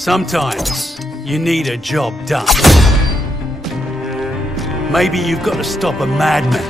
Sometimes you need a job done. Maybe you've got to stop a madman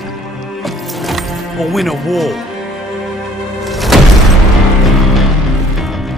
or win a war.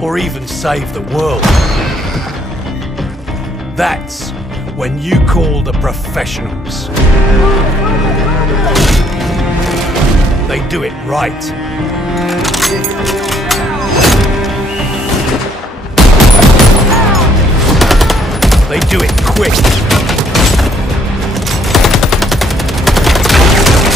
Or even save the world. That's when you call the professionals. They do it right. They do it quick.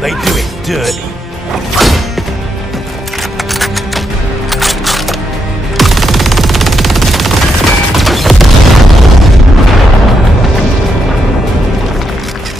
They do it dirty.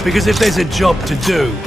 Because if there's a job to do,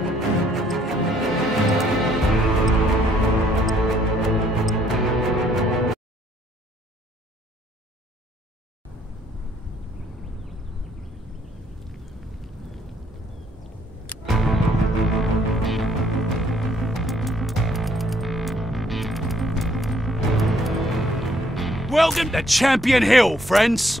welcome to Champion Hill, friends.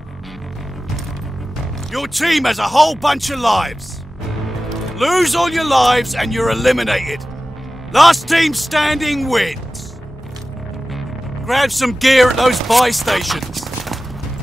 Your team has a whole bunch of lives. Lose all your lives and you're eliminated. Last team standing wins. Grab some gear at those buy stations.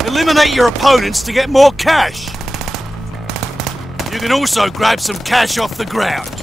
Eliminate your opponents to get more cash. You can also grab some cash off the ground.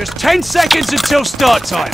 Just 10 seconds until start time.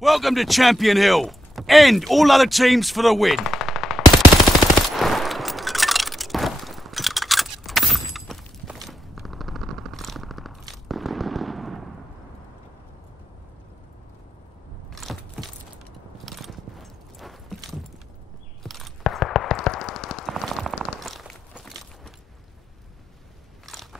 Welcome to Champion Hill. End all other teams for the win.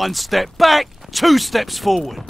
One step back, two steps forward.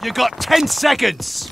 You got 10 seconds.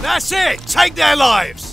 That's it. Take their lives.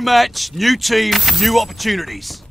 New match, new team, new opportunities.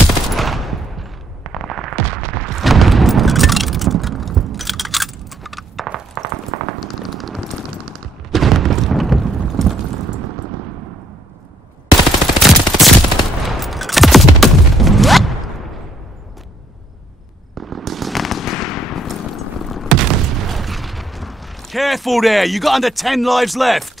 Careful there, you got under 10 lives left.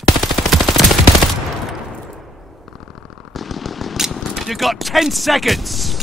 You got 10 seconds.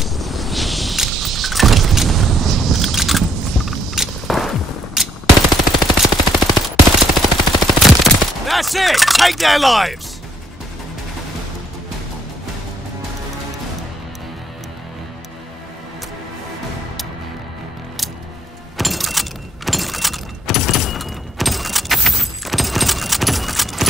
That's it! Take their lives!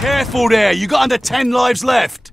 Careful there, you got under 10 lives left.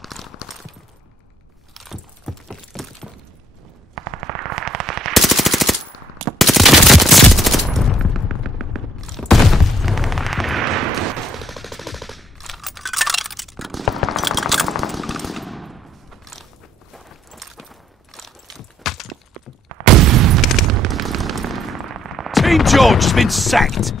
Team George has been sacked.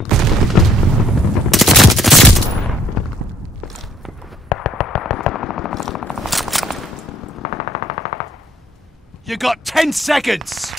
You got 10 seconds.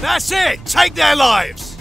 That's it. Take their lives.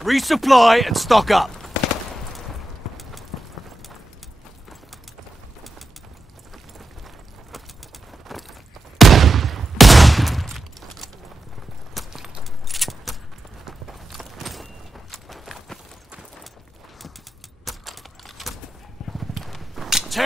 Resupply and stock up.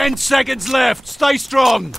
Ten seconds left. Stay strong.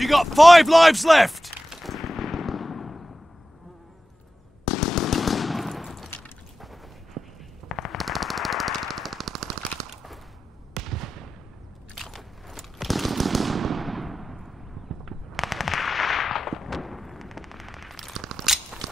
You got five lives left.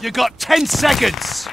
You got 10 seconds.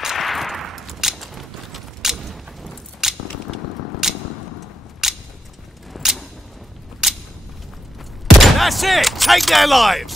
That's it! Take their lives!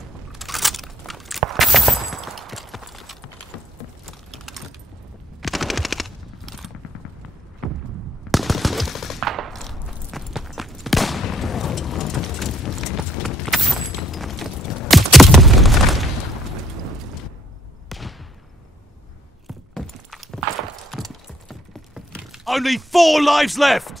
Only four lives left!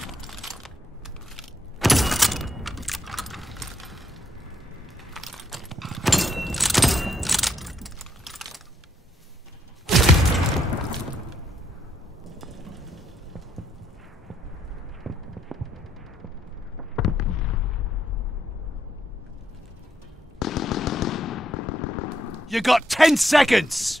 10 seconds!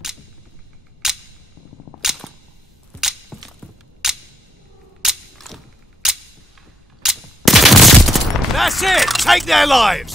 That's it! Take their lives!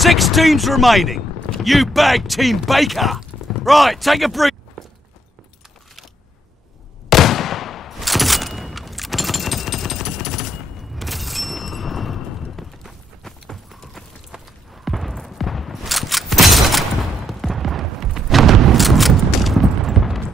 Six teams remaining. You bag Team Baker. Right, take a breath.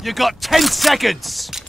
You got 10 seconds!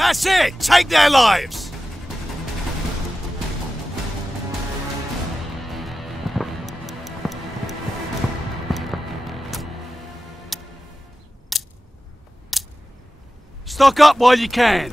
That's it! Take their lives! Stock up while you can.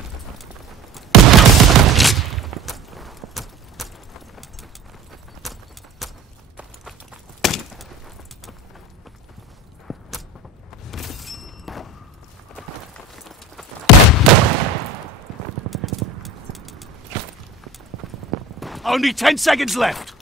Only ten seconds left.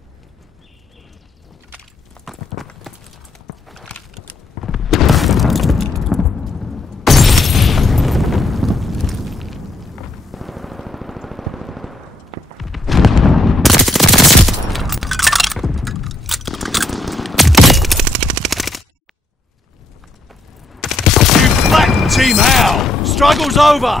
Struggle's over.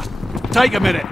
Take a minute.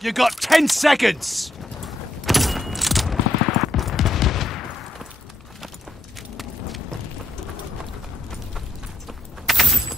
You got 10 seconds.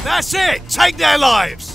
That's it. Take their lives.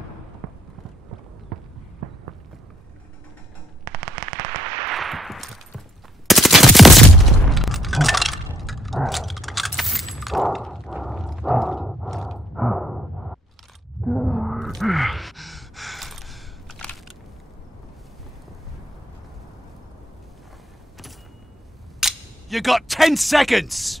Got 10 seconds.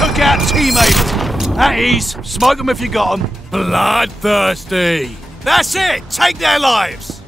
Look out, teammate. At ease. Smoke them if you got them. Bloodthirsty. That's it. Take their lives.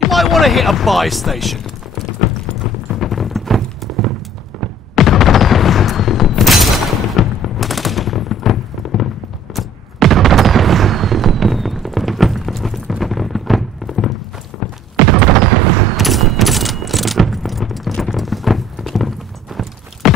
You might want to hit a buy station.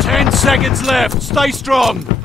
Ten seconds left. Stay strong.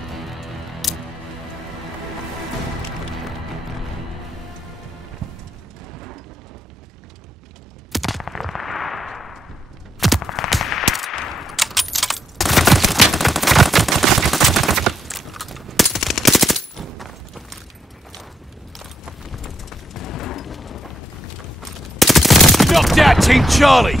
Out Team Charlie.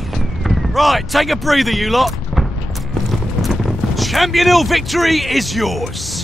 Right, take a breather, you lot. Champion Hill victory is yours.